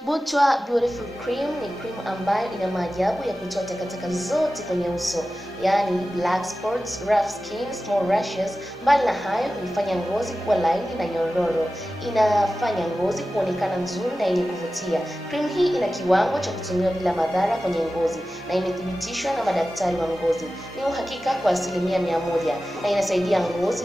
Butwa Beautiful Cream ni cream ambayo ina maajabu ya kutoa takataka zote kwenye uso, yaani black spots, rough skin, small rashes. Mbali na hayo, huifanya ngozi kuwa laini na nyororo, inafanya ngozi kuonekana nzuri na yenye kuvutia. Cream hii ina kiwango cha kutumiwa bila madhara kwenye ngozi na imethibitishwa na madaktari wa ngozi. Ni uhakika kwa asilimia mia moja na inasaidia ngozi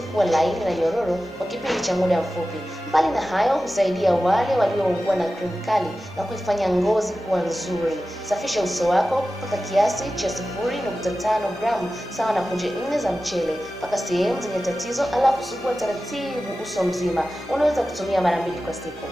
kuwa laini na nyororo kwa kipindi cha muda mfupi. Mbali na hayo, husaidia wale walioungua na cream kali na kuifanya ngozi kuwa nzuri. Safisha uso wako mpaka kiasi cha 0.5 gramu sawa na punje nne za mchele mpaka sehemu zenye tatizo, alafu sugua taratibu uso mzima. Unaweza kutumia mara mbili kwa siku.